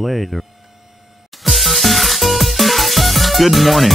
later. Good morning.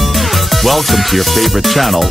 Welcome to your favorite channel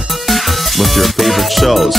with your favorite shows.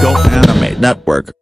Go Anime Network.